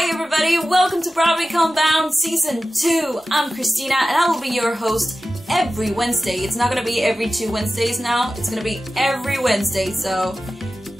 Hi everybody, welcome to BroadwayCon Bound Season 2. I'm Christina and I will be your host every Wednesday. It's not gonna be every two Wednesdays now, it's gonna be every Wednesday, so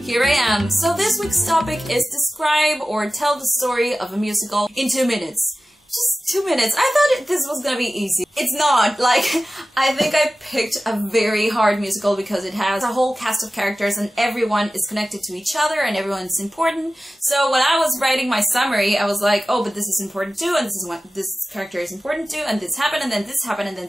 here I am. So this week's topic is describe or tell the story of a musical in two minutes. Just two minutes. I thought this was gonna be easy. It's not. Like, I think I picked a very hard musical because it has a whole cast of characters and everyone is connected to each other and everyone's important. So when I was writing my summary, I was like, oh, but this is important too, and this is what this character is important too, and this happened, and then this happened, and then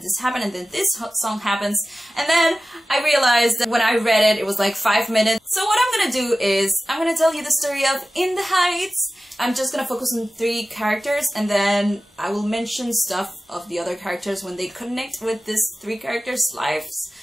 this happened, and then this song happens. And then I realized that when I read it, it was like five minutes. So what I'm gonna do is, I'm gonna tell you the story of In the Heights, I'm just gonna focus on three characters and then I will mention stuff of the other characters when they connect with this three characters' lives.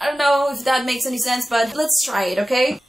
I don't know if that makes any sense, but let's try it, okay?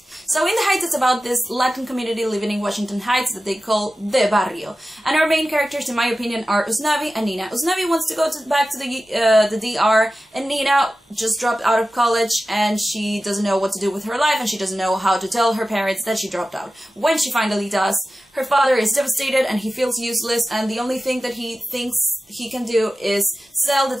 So in the Heights, it's about this Latin community living in Washington Heights that they call the barrio. And our main characters, in my opinion, are Usnavi and Nina. Usnavi wants to go to, back to the uh, the DR, and Nina just dropped out of college, and she doesn't know what to do with her life, and she doesn't know how to tell her parents that she dropped out. When she finally does, her father is devastated, and he feels useless, and the only thing that he thinks he can do is sell the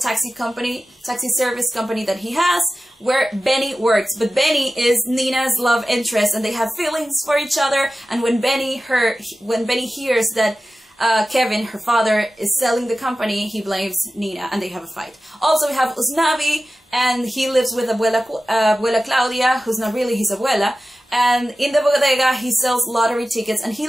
taxi company, taxi service company that he has, where Benny works. But Benny is Nina's love interest and they have feelings for each other. And when Benny her when Benny hears that uh, Kevin, her father, is selling the company, he blames Nina and they have a fight. Also, we have Usnavi and he lives with Abuela, uh, Abuela Claudia, who's not really his abuela. And in the bodega, he sells lottery tickets, and he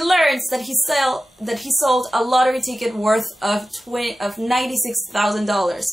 learns that he sell that he sold a lottery ticket worth of twenty of ninety six thousand dollars.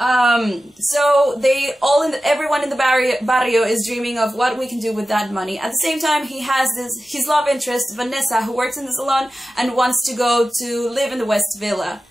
Um, so they all in the, everyone in the barrio, barrio is dreaming of what we can do with that money. At the same time, he has this his love interest Vanessa, who works in the salon and wants to go to live in the West Villa,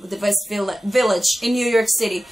the West Villa Village in New York City.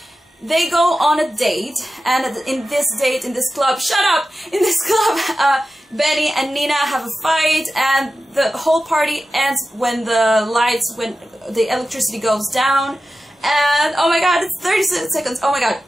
They go on a date, and in this date, in this club, shut up! In this club, uh, Benny and Nina have a fight, and the whole party ends when the lights, when the electricity goes down and oh my god, it's 30 seconds. Oh my god.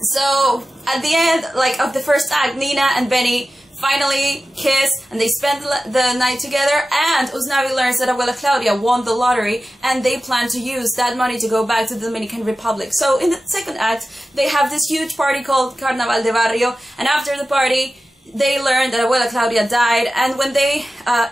So at the end, like of the first act, Nina and Benny finally kiss and they spend the night together and Usnavi learns that Abuela Claudia won the lottery and they plan to use that money to go back to the Dominican Republic. So in the second act, they have this huge party called Carnaval de Barrio and after the party, they learn that Abuela Claudia died and when they, uh,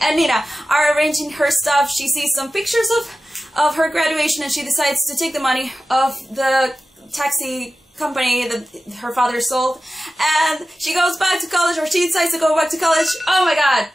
and Nina are arranging her stuff, she sees some pictures of of her graduation and she decides to take the money of the taxi company that her father sold and she goes back to college or she decides to go back to college. Oh my god.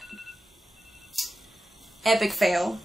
Epic fail.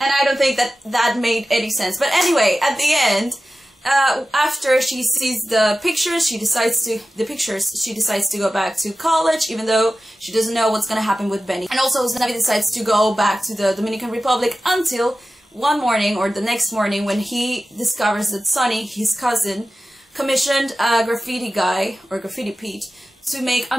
And I don't think that that made any sense. But anyway, at the end, uh, after she sees the pictures, she decides to the pictures. She decides to go back to college, even though she doesn't know what's gonna happen with Benny. And also, Navi decides to go back to the Dominican Republic until one morning or the next morning when he discovers that Sonny, his cousin, commissioned a graffiti guy, or graffiti Pete, to make a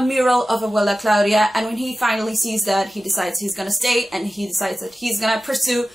mural of Abuela Claudia and when he finally sees that he decides he's gonna stay and he decides that he's gonna pursue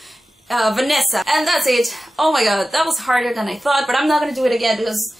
uh, Vanessa. And that's it. Oh my god that was harder than I thought but I'm not gonna do it again because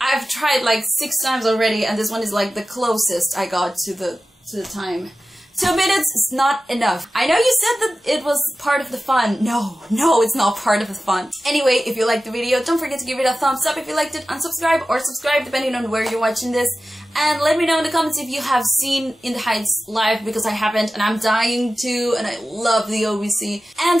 I've tried like six times already and this one is like the closest I got to the to the time Two minutes is not enough. I know you said that it was part of the fun. No, no, it's not part of the fun. Anyway, if you liked the video, don't forget to give it a thumbs up if you liked it, unsubscribe or subscribe depending on where you're watching this. And let me know in the comments if you have seen In the Heights live because I haven't and I'm dying to and I love the OBC. And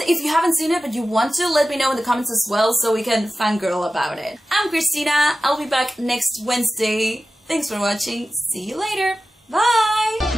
if you haven't seen it but you want to, let me know in the comments as well so we can fangirl about it. I'm Christina. I'll be back next Wednesday. Thanks for watching. See you later. Bye!